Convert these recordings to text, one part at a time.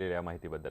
दिलेल्या माहितीबद्दल.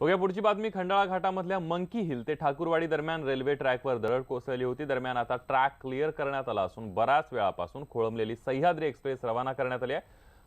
बघूया पुढची बातमी. खंडाळा घाटामधल्या मंकी हिल ते ठाकूरवाडी दरम्यान रेल्वे ट्रॅकवर दरड कोसळली होती. दरम्यान आता ट्रॅक क्लिअर करण्यात आला असून बराच वेळापासून खोळंबलेली सह्याद्री एक्सप्रेस रवाना करण्यात आली आहे.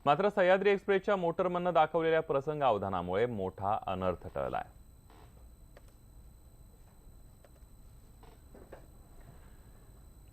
मात्र सह्याद्री एक्सप्रेसच्या मोटरमननं दाखवलेल्या प्रसंग अवधानामुळे मोठा अनर्थ टळला आहे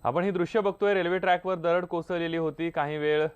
आपण ही दृश्य बघतोय. रेल्वे ट्रॅकवर दरड कोसळलेली होती. काही वेळ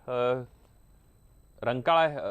रंकाळा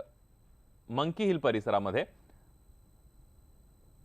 मंकी हिल परिसरामध्ये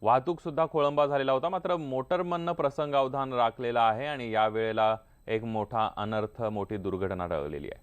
वाहतूक सुद्धा खोळंबा झालेला होता. मात्र मोटरमननं प्रसंगावधान राखलेलं आहे आणि या वेळेला एक मोठा अनर्थ मोठी दुर्घटना टळलेली आहे.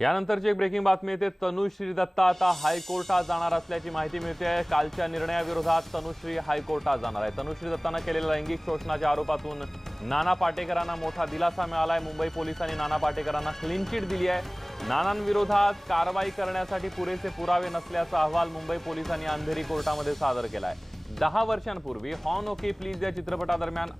यानंतरची एक ब्रेकिंग बातमी येते. तनुश्री दत्ता आता हायकोर्टात जाणार असल्याची माहिती मिळते आहे कालच्या निर्णयाविरोधात तनुश्री हायकोर्टात जाणार आहे. तनुश्री दत्तानं केलेल्या लैंगिक शोषणाच्या आरोपातून नाना पाटेकरांना मोठा दिलासा मिळाला आहे मुंबई पोलिसांनी नाना पाटेकरांना क्लीन चिट दिली आहे. नानांविरोधात कारवाई करण्यासाठी पुरेसे पुरावे नसल्याचा अहवाल मुंबई पोलिसांनी अंधेरी कोर्टामध्ये सादर केला आहे दहा वर्षांपूर्वी हॉन ओके प्लीज या चित्रपटादरम्यान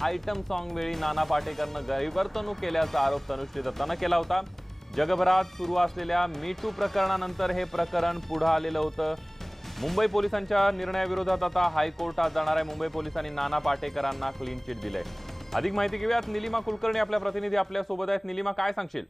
आयटम सॉंग वेळी नाना पाटेकरनं गैरवर्तणूक केल्याचा आरोप तनुश्री दत्तानं केला होता. जगभरात सुरू असलेल्या मी टू प्रकरणानंतर हे प्रकरण पुढं आलेलं होतं. मुंबई पोलिसांच्या निर्णयाविरोधात आता हायकोर्टात जाणार आहे. मुंबई पोलिसांनी नाना पाटेकरांना क्लीन चिट दिलंय. अधिक माहिती घेऊयात. निलिमा कुलकर्णी आपल्या प्रतिनिधी आपल्यासोबत आहेत. निलिमा काय सांगशील?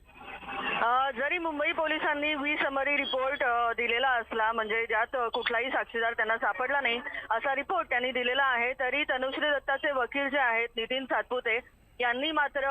जरी मुंबई पोलिसांनी वी समरी रिपोर्ट दिलेला असला म्हणजे ज्यात कुठलाही साक्षीदार त्यांना सापडला नाही असा रिपोर्ट त्यांनी दिलेला आहे तरी तनुश्री दत्ताचे वकील जे आहेत नितीन सातपुते यांनी मात्र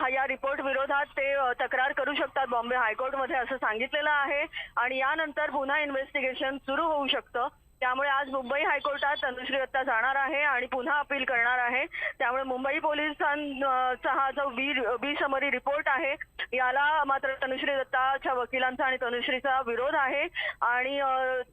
हा या रिपोर्ट विरोधात ते तक्रार करू शकतात बॉम्बे हायकोर्टमध्ये असं सांगितलेलं आहे. आणि यानंतर पुन्हा इन्व्हेस्टिगेशन सुरू होऊ शकतं. त्यामुळे आज मुंबई हायकोर्टात तनुश्री दत्ता जाणार आहे आणि पुन्हा अपील करणार आहे. त्यामुळे मुंबई पोलिसांचा हा जो बी बी समरी रिपोर्ट आहे याला मात्र तनुश्री दत्ताच्या वकिलांचा आणि तनुश्रीचा विरोध आहे. आणि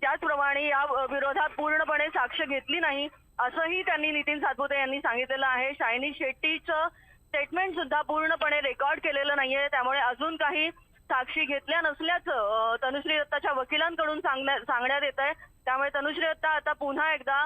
त्याचप्रमाणे या विरोधात पूर्णपणे साक्ष घेतली नाही असंही त्यांनी नितीन सातपुते यांनी सांगितलेलं आहे. शायनी शेट्टीचं स्टेटमेंट सुद्धा पूर्णपणे रेकॉर्ड केलेलं नाहीये. त्यामुळे अजून काही साक्षी घेतल्या नसल्याचं तनुश्री दत्ताच्या वकिलांकडून सांगण्यात येत आहे त्यामुळे तनुश्री दत्ता आता पुन्हा एकदा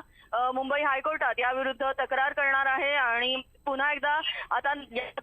मुंबई हायकोर्टात याविरुद्ध तक्रार करणार आहे आणि पुन्हा एकदा आता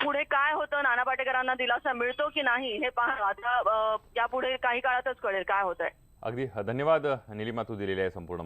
पुढे काय होतं नाना पाटेकरांना दिलासा मिळतो की नाही हे पहा आता यापुढे काही काळातच कळेल काय होत आहे अगदी. धन्यवाद निलिमा तू दिलेली आहे संपूर्ण